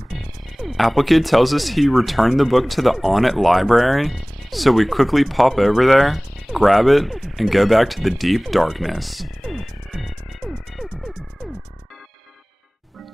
Applekid tells us he returned the book to the Onett library, so we quickly pop over there, grab it, and go back to the deep darkness.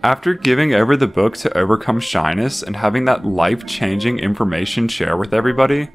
After giving over the book to overcome shyness and having that life changing information share with everybody,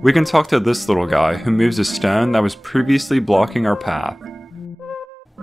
we can talk to this little guy who moves a stone that was previously blocking our path.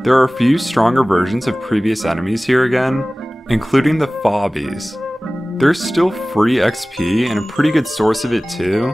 There are a few stronger versions of previous enemies here again, including the Fobbies. They're still free XP and a pretty good source of it too,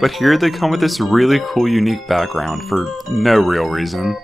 but here they come with this really cool unique background for no real reason.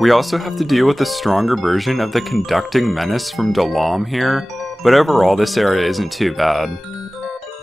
We also have to deal with a stronger version of the conducting menace from Dalaam here, but overall this area isn't too bad.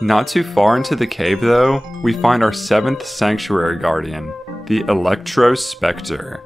Not too far into the cave though, we find our 7th Sanctuary Guardian, the Electro Spectre.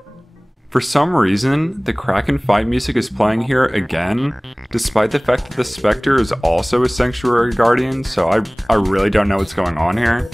For some reason, the Kraken fight music is playing here again, despite the fact that the Spectre is also a Sanctuary Guardian, so I, I really don't know what's going on here.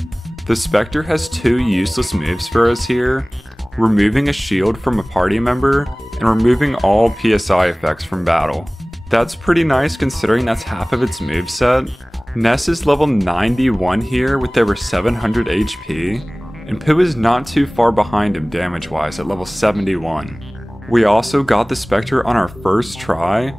The Spectre has two useless moves for us here, removing a shield from a party member, and removing all PSI effects from battle. That's pretty nice considering that's half of its moveset. Ness is level 91 here with over 700 HP, and Poo is not too far behind him damage wise at level 71. We also got the Spectre on our first try,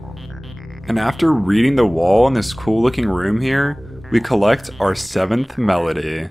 and after reading the wall in this cool looking room here, we collect our 7th melody.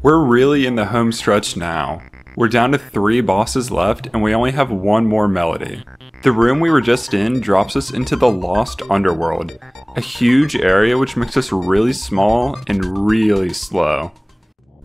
We're really in the home stretch now. We're down to three bosses left and we only have one more melody. The room we were just in drops us into the Lost Underworld, a huge area which makes us really small and really slow.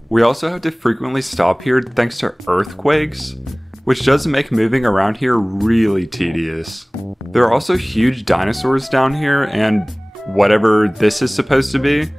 We also have to frequently stop here thanks to earthquakes, which does make moving around here really tedious. There are also huge dinosaurs down here and whatever this is supposed to be,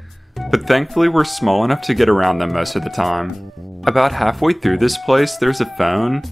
but thankfully we're small enough to get around them most of the time. About halfway through this place, there's a phone,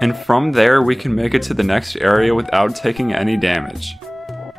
and from there we can make it to the next area without taking any damage.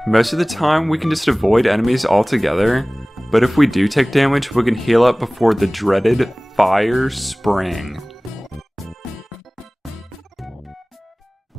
Most of the time, we can just avoid enemies altogether, but if we do take damage, we can heal up before the dreaded Fire Spring.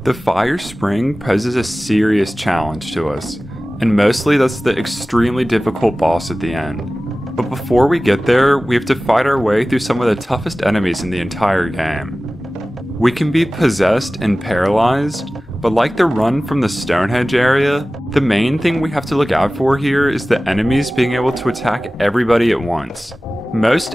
The Fire Spring poses a serious challenge to us, and mostly that's the extremely difficult boss at the end. But before we get there, we have to fight our way through some of the toughest enemies in the entire game. We can be possessed and paralyzed, but like the run from the Stonehenge area, the main thing we have to look out for here is the enemies being able to attack everybody at once. Most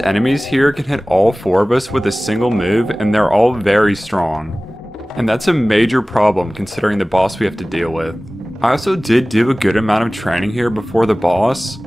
enemies here can hit all four of us with a single move and they're all very strong. And that's a major problem considering the boss we have to deal with. I also did do a good amount of training here before the boss,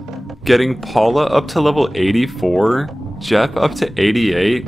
getting Paula up to level 84, Jeff up to 88,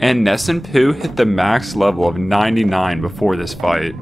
and Ness and Poo hit the max level of 99 before this fight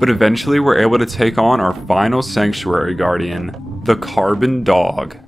but eventually we're able to take on our final Sanctuary Guardian, the Carbon Dog.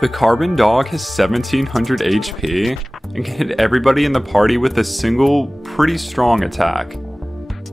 The Carbon Dog has 1700 HP and can hit everybody in the party with a single, pretty strong attack.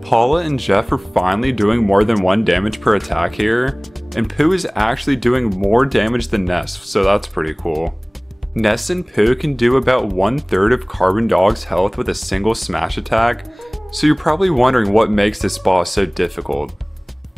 Paula and Jeff are finally doing more than one damage per attack here, and Poo is actually doing more damage than Ness, so that's pretty cool. Ness and Poo can do about one third of Carbon Dog's health with a single smash attack, so you're probably wondering what makes this boss so difficult.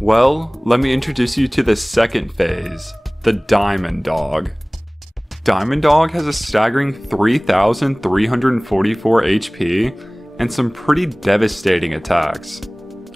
Well, let me introduce you to the second phase, the Diamond Dog. Diamond Dog has a staggering 3,344 HP and some pretty devastating attacks.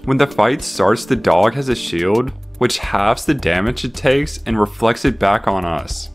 When the fight starts, the dog has a shield, which halves the damage it takes and reflects it back on us.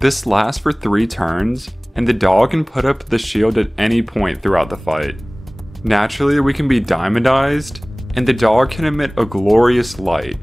This lasts for 3 turns, and the dog can put up the shield at any point throughout the fight. Naturally, we can be diamondized, and the dog can emit a glorious light,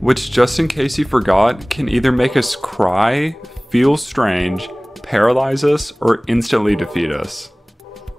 which, just in case you forgot, can either make us cry, feel strange, paralyze us, or instantly defeat us.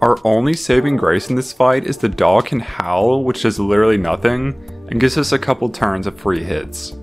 Our only saving grace in this fight is the dog can howl, which does literally nothing, and gives us a couple turns of free hits.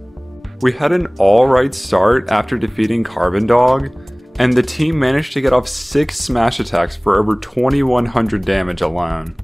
We had an alright start after defeating Carbon Dog, and the team managed to get off 6 smash attacks for over 2100 damage alone.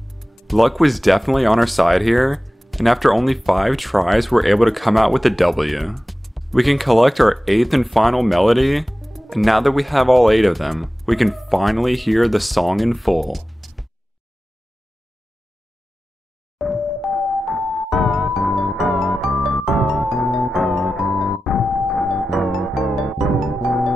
Luck was definitely on our side here, and after only 5 tries we're able to come out with a W. We can collect our 8th and final melody, and now that we have all 8 of them, we can finally hear the song in full.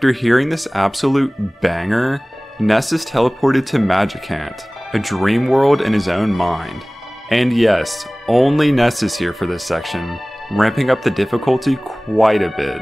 After hearing this absolute banger, Ness is teleported to Magicant, a dream world in his own mind. And yes, only Ness is here for this section, ramping up the difficulty quite a bit.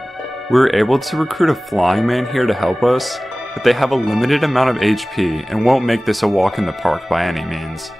We were able to recruit a flying man here to help us, but they have a limited amount of HP and won't make this a walk in the park by any means.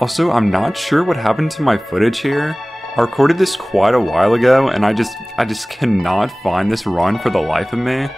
Also, I'm not sure what happened to my footage here. I recorded this quite a while ago and I just I just cannot find this run for the life of me.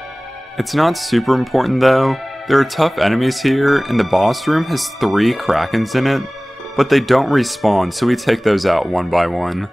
It's not super important though. There are tough enemies here, and the boss room has three Krakens in it, but they don't respawn, so we take those out one by one.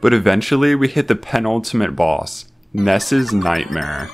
But eventually, we hit the penultimate boss, Ness's Nightmare.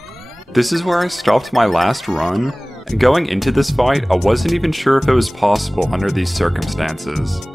This is where I stopped my last run, and going into this fight, I wasn't even sure if it was possible under these circumstances.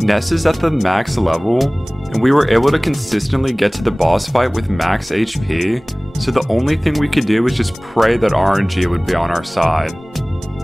Ness is at the max level, and we were able to consistently get to the boss fight with max HP, so the only thing we could do was just pray that RNG would be on our side.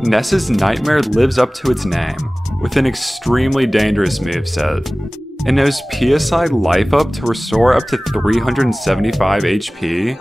Ness's Nightmare lives up to its name, with an extremely dangerous moveset. and knows PSI life up to restore up to 375 HP,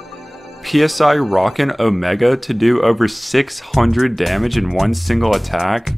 PSI rockin' Omega to do over 600 damage in one single attack,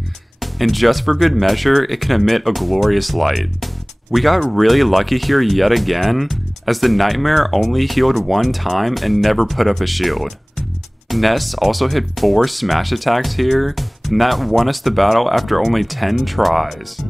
and just for good measure, it can emit a glorious light. We got really lucky here yet again, as the Nightmare only healed one time and never put up a shield. Ness also hit 4 smash attacks here, and that won us the battle after only 10 tries.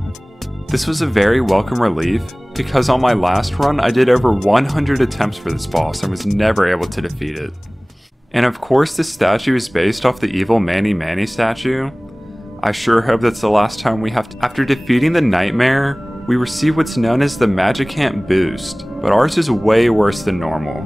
This was a very welcome relief, because on my last run I did over 100 attempts for this boss and was never able to defeat it. And of course this statue is based off the evil Mani Mani statue. I sure hope that's the last time we have to- After defeating the Nightmare, we receive what's known as the Magicant boost, but ours is way worse than normal.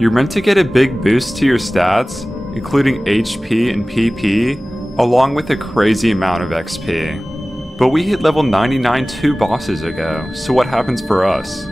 You're meant to get a big boost to your stats, including HP and PP, along with a crazy amount of XP. But we hit level 99 two bosses ago, so what happens for us?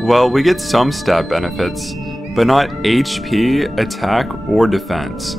Well, we get some stat benefits, but not HP, attack, or defense.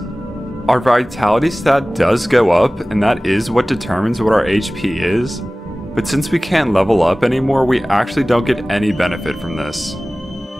Our vitality stat does go up, and that is what determines what our HP is, but since we can't level up anymore, we actually don't get any benefit from this.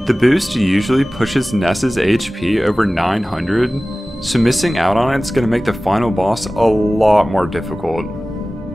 The boost usually pushes Ness's HP over 900, so missing out on it's going to make the final boss a lot more difficult.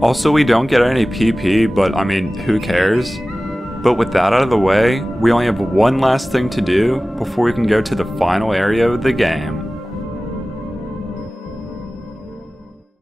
Also, we don't get any PP, but I mean, who cares? But with that out of the way, we only have one last thing to do before we can go to the final area of the game.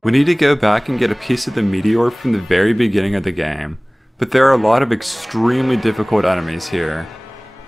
We need to go back and get a piece of the meteor from the very beginning of the game, but there are a lot of extremely difficult enemies here.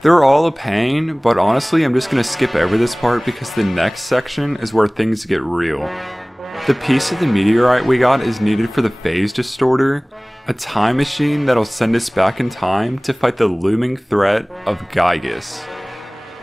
They're all a pain, but honestly I'm just going to skip over this part because the next section is where things get real. The piece of the meteorite we got is needed for the phase distorter, a time machine that'll send us back in time to fight the looming threat of Giygas.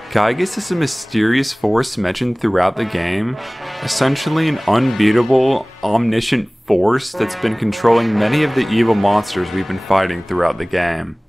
Giygas is a mysterious force mentioned throughout the game, essentially an unbeatable, omniscient force that's been controlling many of the evil monsters we've been fighting throughout the game.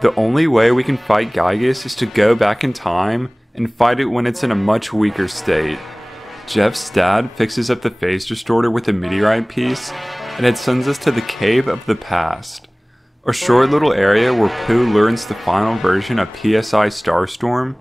The only way we can fight Giygas is to go back in time and fight it when it's in a much weaker state. Jeff's dad fixes up the phase distorter with a meteorite piece, and it sends us to the Cave of the Past, a short little area where Poo learns the final version of PSI Starstorm,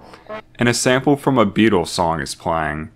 and a sample from a Beatles song is playing.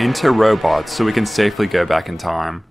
Into robots so we can safely go back in time.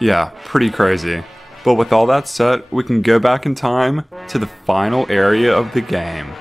Yeah, pretty crazy. But with all that set, we can go back in time to the final area of the game.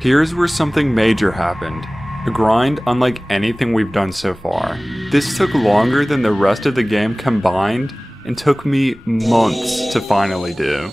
Here's where something major happened. A grind unlike anything we've done so far. This took longer than the rest of the game combined and took me months to finally do.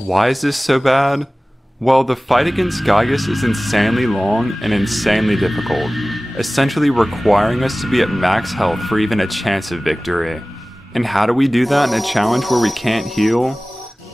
Why is this so bad? Well, the fight against Giygas is insanely long and insanely difficult, essentially requiring us to be at max health for even a chance of victory. And how do we do that in a challenge where we can't heal?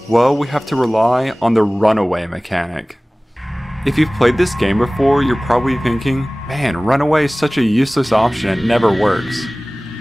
Well, we have to rely on the runaway mechanic. If you've played this game before, you're probably thinking, man, runaway is such a useless option, it never works.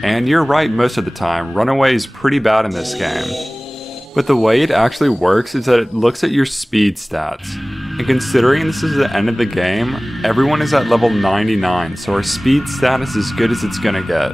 And you're right most of the time, runaway is pretty bad in this game. But the way it actually works is that it looks at your speed stats. And considering this is the end of the game, everyone is at level 99, so our speed stat is as good as it's gonna get.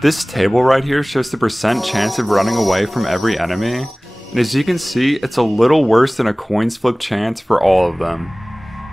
This table right here shows the percent chance of running away from every enemy, and as you can see, it's a little worse than a coins flip chance for all of them.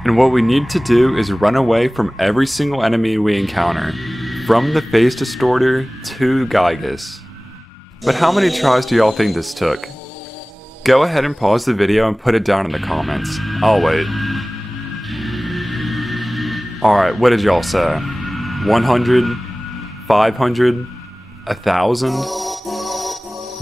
And what we need to do is run away from every single enemy we encounter, from the phase distorter to Giygas. But how many tries do y'all think this took? Go ahead and pause the video and put it down in the comments. I'll wait. Alright, what did y'all say? 100? 500? 1000?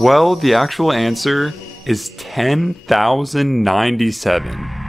Well, the actual answer is 10,097.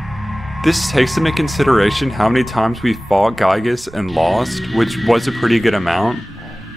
This takes into consideration how many times we fought Giygas and lost, which was a pretty good amount,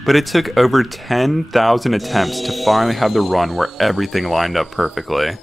but it took over 10,000 attempts to finally have the run where everything lined up perfectly.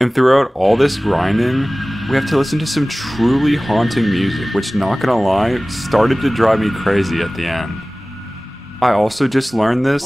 And throughout all this grinding, we have to listen to some truly haunting music, which, not gonna lie, started to drive me crazy at the end. I also just learned this,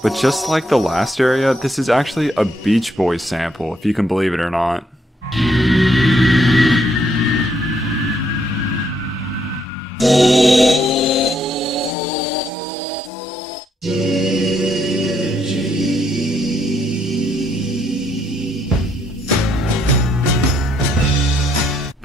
but just like the last area, this is actually a Beach Boys sample, if you can believe it or not.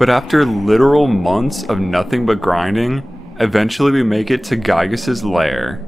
But after literal months of nothing but grinding, eventually we make it to Giygas' lair.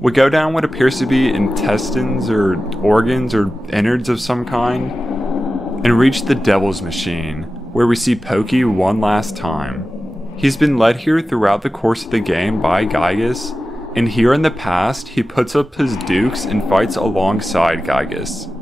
We go down what appears to be intestines or organs or innards of some kind, and reach the Devil's Machine, where we see Pokey one last time. He's been led here throughout the course of the game by Giygas, and here in the past, he puts up his dukes and fights alongside Giygas.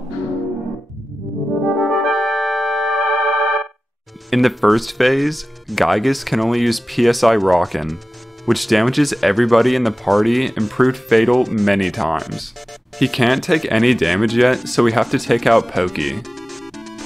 In the first phase, Giygas can only use PSI Rockin', which damages everybody in the party and proved fatal many times. He can't take any damage yet, so we have to take out Pokey.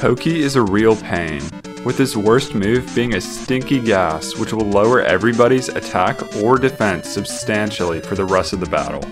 Pokey is a real pain, with his worst move being a stinky gas which will lower everybody's attack or defense substantially for the rest of the battle.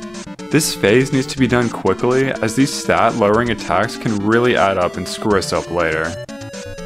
This phase needs to be done quickly as these stat lowering attacks can really add up and screw us up later.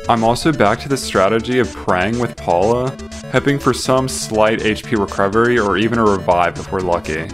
I'm also back to the strategy of praying with Paula, hoping for some slight HP recovery or even a revive if we're lucky.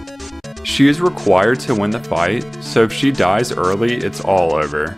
She is required to win the fight, so if she dies early, it's all over.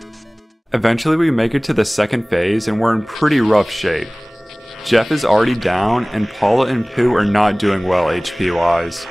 Eventually we make it to the second phase and we're in pretty rough shape. Jeff is already down and Paula and Poo are not doing well HP wise.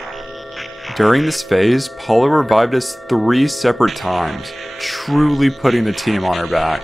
During this phase, Paula revived us three separate times, truly putting the team on her back.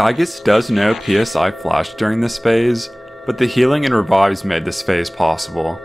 Giygas does know PSI flashed during this phase, but the healing and revives made this phase possible.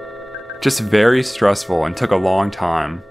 Just very stressful and took a long time.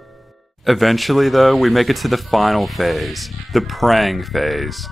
Eventually, though, we make it to the final phase, the praying phase.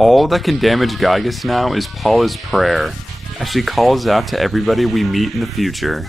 All that can damage Giygas now is Paula's prayer, as she calls out to everybody we meet in the future.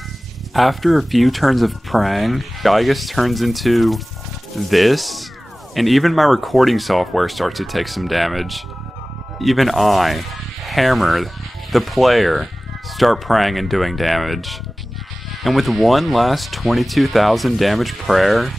After a few turns of praying, Giygas turns into this, and even my recording software starts to take some damage. Even I, Hammer, the player, start praying and doing damage. And with one last 22,000 damage prayer,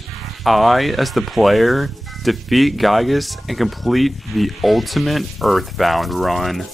I, as the player, defeat Giygas and complete the ultimate Earthbound run.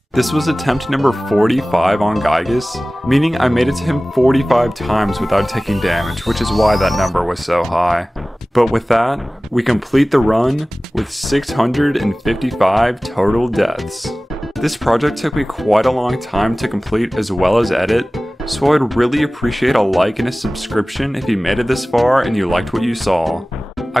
This was attempt number 45 on Giygas, meaning I made it to him 45 times without taking damage, which is why that number was so high. But with that, we complete the run with 655 total deaths. This project took me quite a long time to complete as well as edit, so I'd really appreciate a like and a subscription if you made it this far and you liked what you saw. I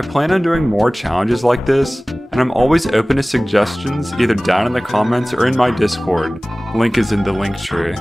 plan on doing more challenges like this, and I'm always open to suggestions either down in the comments or in my Discord. Link is in the link tree.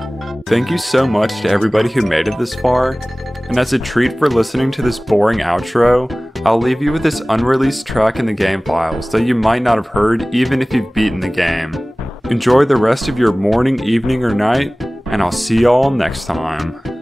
Thank you so much to everybody who made it this far, and as a treat for listening to this boring outro, I'll leave you with this unreleased track in the game files that you might not have heard even if you've beaten the game. Enjoy the rest of your morning, evening, or night, and I'll see y'all next time.